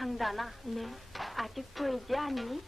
장단아, 네, 아직 보이지 않니?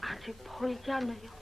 아직 보이지 않아요.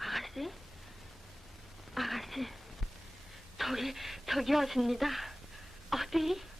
아가씨? 아가씨, 저기, 저기 왔습니다. 어디?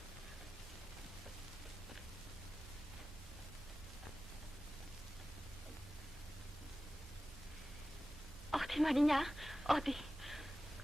말이냐? 어디?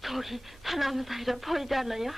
저기 사나무 사이로 보이지 않아요?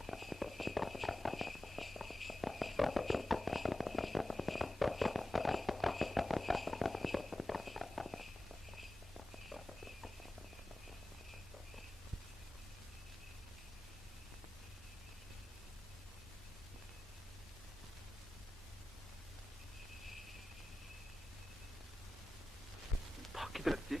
바퀴 들었지?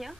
아니요.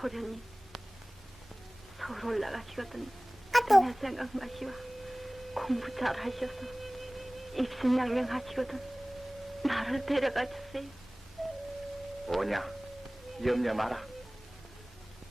도련님, 서울 올라가시거든. 떠날 생각 마시와 공부 잘 하셔서 입신양명 하시거든. 나를 데려가 주세요. 오냐? 염려 마라.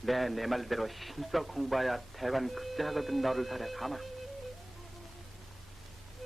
내, 내 말대로 힘써 공부해야 대관 급제하거든 너를 살에 가마.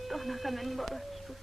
떠나가면 멀어지고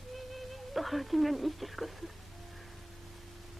떨어지면 잊을 것을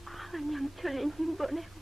한 양철이님 보내고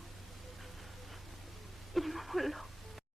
이 몸을로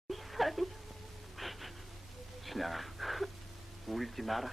이 살이 춘향아, 울지 마라.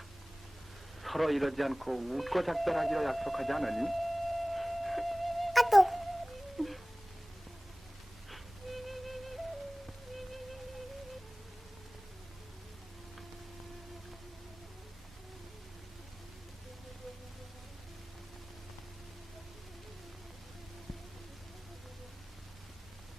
서로 이러지 않고 웃고 작별하기로 약속하지 않았니?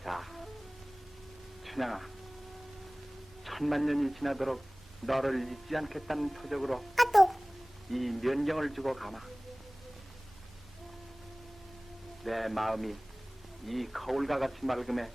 자, 춘향아, 천만 년이 지나도록 너를 잊지 않겠다는 표적으로 이 면경을 주고 가마. 내 마음이 이 거울과 같이 맑음에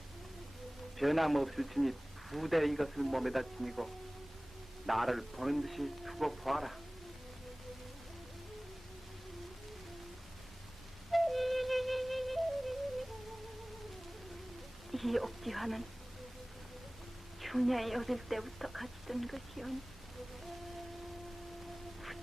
변함없을 테니 부대 이것을 몸에다 지니고 나를 보는 듯이 두고 보아라. 이 옥지화는 흉야의 어릴 때부터 가지던 것이오니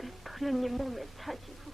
후대 도련님 몸에 차지고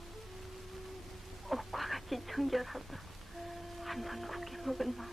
옥과 같이 청결하다 한번 굳게 먹은 마음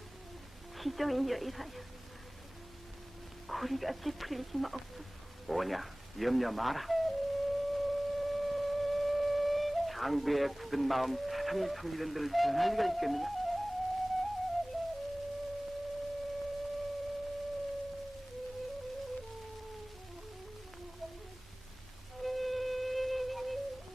지정이 여일하여 고리같이 풀리지 마옵소서 오냐, 염려 마라. 장부의 굳은 마음 사람이 성기른들 전할 리가 있겠느냐?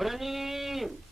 도련님!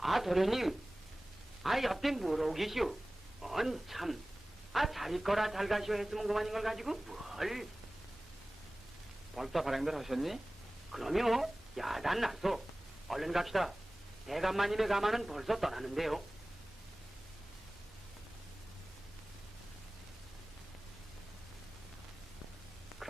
아, 도련님. 아, 옆에 뭐라고 계시오? 언, 참. 아, 잘 있거라, 잘 가시오 했으면 그만 이걸 가지고 뭘. 벌써 발행들 하셨니? 그럼요. 야단 났어. 얼른 갑시다. 대감마님의 가마는 벌써 떠나는데요.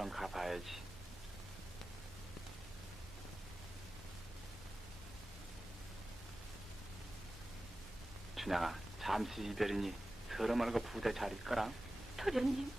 그럼 가봐야지. 춘향아, 잠시 이별이니 서로 말고 부대 잘 있거라. 도련님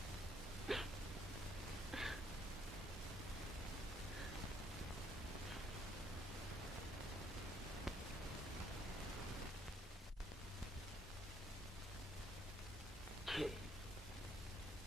치.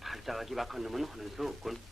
팔자가 기박한 놈은 하는 수 없군.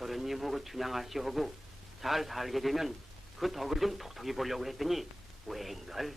도련님하고 춘향아씨하고 잘 살게 되면 그 덕을 좀 톡톡히 보려고 했더니 웬걸?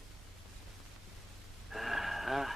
아.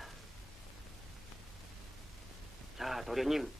자, 도련님,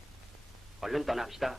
얼른 떠납시다.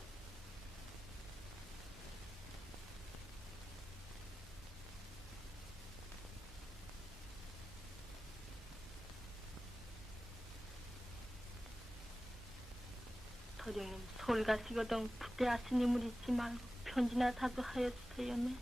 도령님 서울 가시거든 부대 아스님을 잊지 말고 편지나 자주 하였으세요네.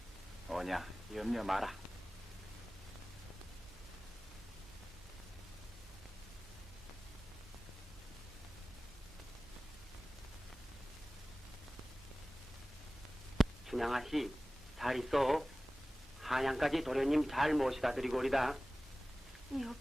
오냐 염려 마라. 춘향아 씨, 잘 있어. 한양까지 도련님 잘 모시다 드리고 오리다. 여보,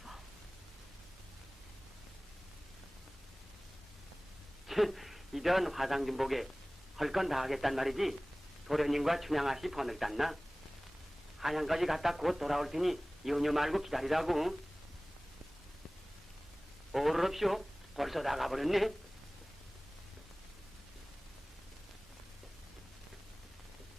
이런 화상 좀 보게 할건 다 하겠단 말이지. 도련님과 춘향아 씨 번뜩났나? 한양까지 갔다 곧 돌아올 테니 연휴 말고 기다리라고. 오르럽쇼. 벌써 다 가버렸네.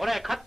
오래 컷.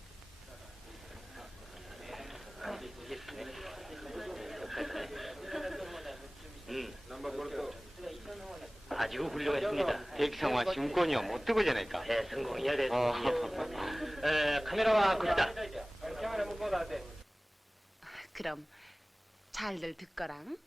음. 아주 훌륭했습니다. 백성화 심권이요 못 뜨고 전니까. 대성공이야 됐 어. 에, 카메라와 굿다. 그럼 잘들 듣거랑.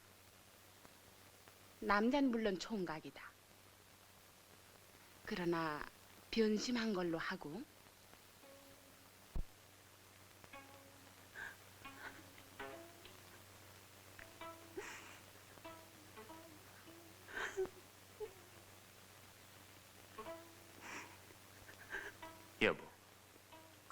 남자는 물론 총각이다. 그러나 변심한 걸로 하고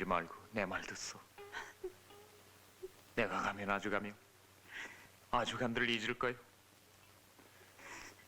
그러지 말고 내 말 듣소. 내가 가면 아주 가면 아주 간들 잊을 거요.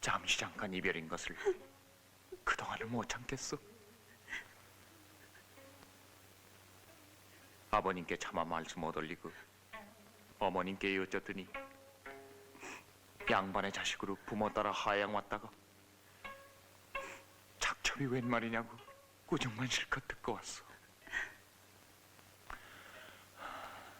잠시 잠깐 이별인 것을 그동안을 못 참겠소. 아버님께 차마 말씀 못 올리고 어머님께 여쭸더니 양반의 자식으로 부모 따라 하양 왔다가 작첩이 웬 말이냐고 꾸중만 실컷 듣고 왔어.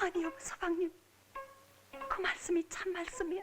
아니 여보 서방님. 그 말씀이 참 말씀이야.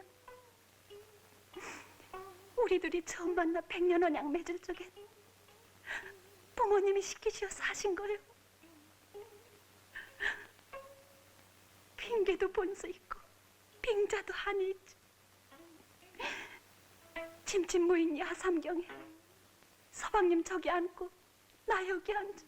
우리들이 처음 만나 백년언약 맺을 적엔 부모님이 시키셔서 하신 거예요. 핑계도 본서 있고 빙자도 한이 있지. 짐짓무인 야삼경에 서방님 저기 앉고 나 여기 앉아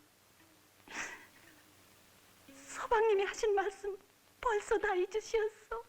서방님이 하신 말씀 벌써 다 잊으셨어.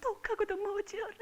독하고도 머지어라.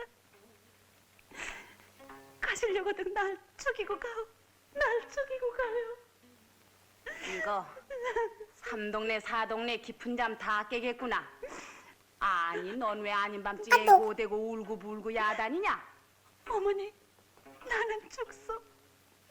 가시려거든 날 죽이고 가오. 날 죽이고 가요. 이거 삼동네 사동네 깊은 잠 다 깨겠구나. 아니 넌 왜 아닌 밤중에 고대고 울고 불고 야단이냐? 어머니, 나는 죽소.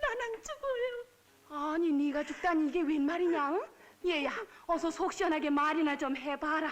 나는 죽어요. 아니 네가 죽다니 이게 웬 말이냐? 응? 얘야 어서 속 시원하게 말이나 좀 해봐라.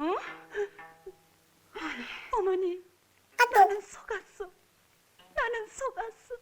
응? 어머니, 나는 속았어. 나는 속았어.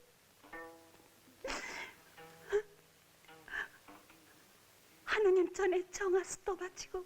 하느님 전에 정화수 떠바치고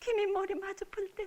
김이 머리 마주 풀때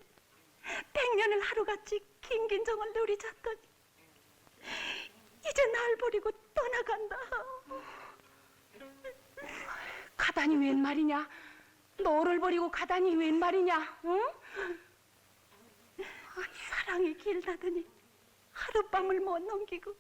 백년을 하루같이 긴 긴 정을 누리잤더니 이제 날 버리고 떠나간다. 가다니 웬 말이냐? 너를 버리고 가다니 웬 말이냐? 응? 사랑이 길다더니 하룻밤을 못 넘기고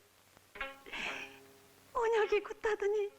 언약이 굳다더니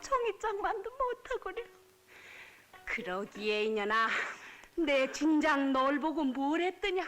종이장만도 못하고려 그러기에 이년아 내 진작 널 보고 뭘 했더냐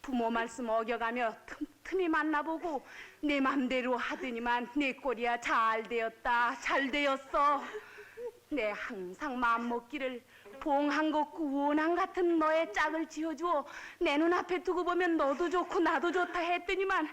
부모 말씀 어겨가며 틈틈이 만나보고 내 맘대로 하더니만 내 꼴이야 잘 되었다 잘 되었어 내 항상 마음 먹기를 봉한곡구 원한 같은 너의 짝을 지어주어 내 눈앞에 두고 보면 너도 좋고 나도 좋다 했더니만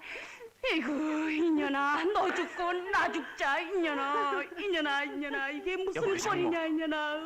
에이구 이년아 너 죽고 나 죽자 이년아 이년아 이년아 이게 무슨 꼴이냐 이년아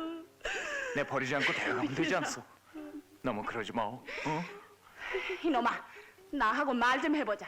내 버리지 않고 데려가면 되지 않소? 너무 그러지 마. 어? 이놈아 나하고 말 좀 해보자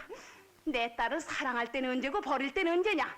내 딸을 사랑할 때는 언제고 버릴 때는 언제냐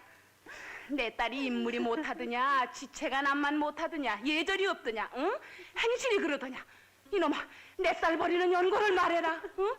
내 딸이 인물이 못하더냐 지체가 남만 못하더냐 예절이 없더냐 응? 행실이 그러더냐 이놈아 내 딸 버리는 연고를 말해라 응?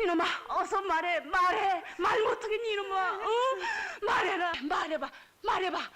이놈아 어서 말해 말해 말 못하겠니 이놈아 응? 말해라 말해봐 말해봐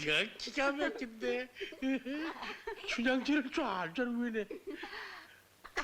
이거 기가 막힌데 춘향씨를 쫙쫙 왜네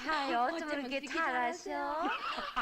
아유 어쩜 이렇게 잘하셔?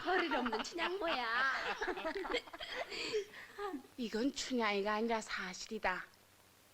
버릴 없는 춘향 뭐야? 이건 춘향이가 아니라 사실이다.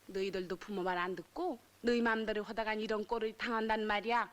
너희들도 부모 말 안 듣고 너희 맘대로 하다간 이런 꼴을 당한단 말이야.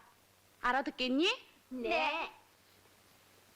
알아듣겠니? 네.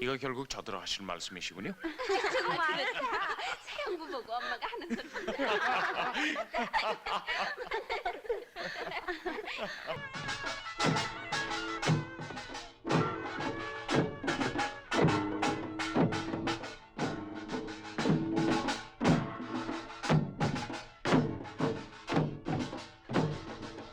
이거 결국 저들어 하실 말씀이시군요 정말 새형부 보고 엄마가 하는 소리.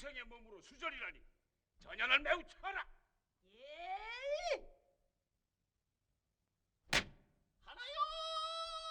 기생의 몸으로 수절이라니 전야는 매우 차라.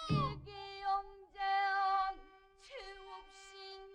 이게 영장 최없이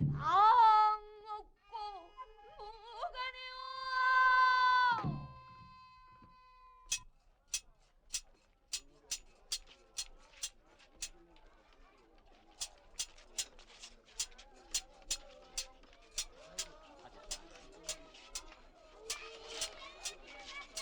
Oh.